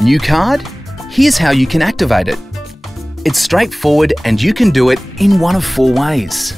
New card? Here's how you can activate it. It's straightforward and you can do it in one of four ways.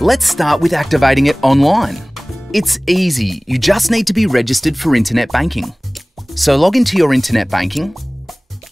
Let's start with activating it online. It's easy, you just need to be registered for internet banking. So log into your internet banking,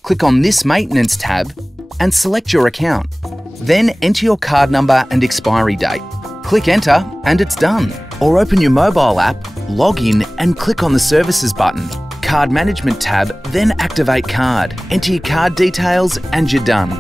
click on this maintenance tab and select your account. Then enter your card number and expiry date. Click enter and it's done. Or open your mobile app, log in and click on the services button. Card management tab, then activate card. Enter your card details and you're done.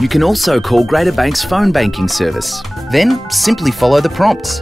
You can also call Greater Bank's phone banking service. Then simply follow the prompts.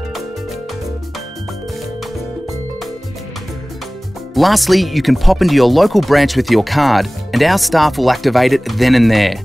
Lastly, you can pop into your local branch with your card and our staff will activate it then and there.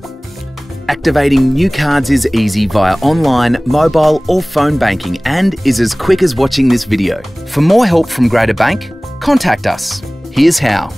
Activating new cards is easy via online, mobile or phone banking and is as quick as watching this video. For more help from Greater Bank, contact us. Here's how.